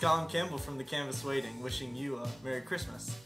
Tom Campbell from the Canvas Waiting, wishing you a Merry Christmas.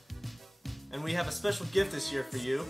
And we have a special gift this year for you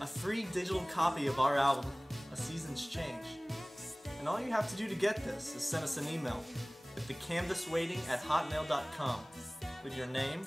a free digital copy of our album, A Season's Change. And all you have to do to get this is send us an email at thecanvaswaiting at hotmail.com with your name,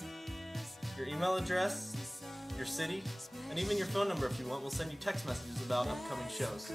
your email address, your city, and even your phone number if you want. We'll send you text messages about upcoming shows.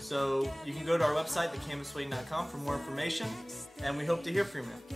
So you can go to our website, thecanvaswaiting.com, for more information, and we hope to hear from you.